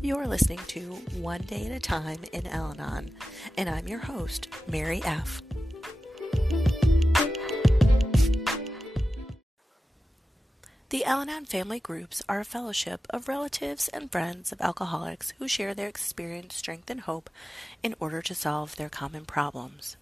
You're listening to One Day at a Time in Al Anon, and I'm your host, Mary F. The Al Anon family groups are a fellowship of relatives and friends of alcoholics who share their experience, strength, and hope in order to solve their common problems.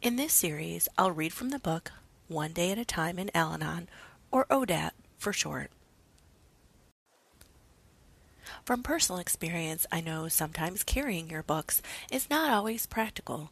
In this series, I'll read from the book One Day at a Time in Al Anon, or ODAT for short. From personal experience, I know sometimes carrying your books is not always practical.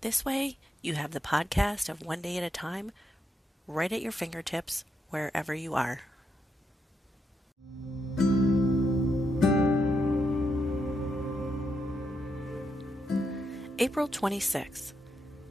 This way, you have the podcast of One Day at a Time right at your fingertips wherever you are. April 26th,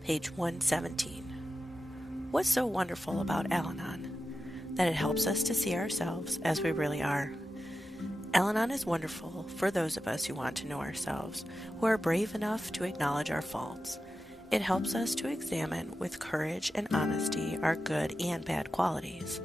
page 117. What's so wonderful about Al Anon? That it helps us to see ourselves as we really are. Al is wonderful for those of us who want to know ourselves, who are brave enough to acknowledge our faults. It helps us to examine with courage and honesty our good and bad qualities.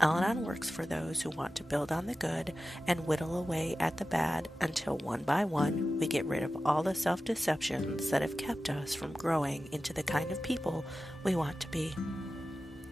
Al works for those who want to build on the good and whittle away at the bad until one by one we get rid of all the self deceptions that have kept us from growing into the kind of people we want to be.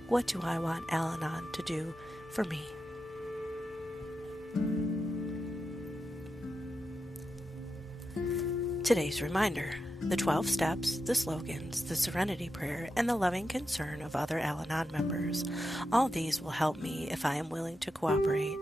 What do I want Al to do for me? Today's reminder the 12 steps, the slogans, the serenity prayer, and the loving concern of other Al Anon members. All these will help me if I am willing to cooperate.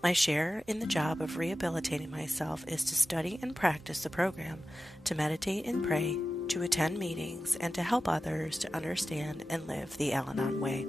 My share in the job of rehabilitating myself is to study and practice the program, to meditate and pray, to attend meetings, and to help others to understand and live the Al Anon way.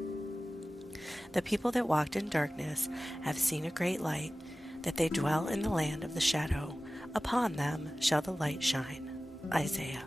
The people that walked in darkness have seen a great light, that they dwell in the land of the shadow. Upon them shall the light shine. Isaiah.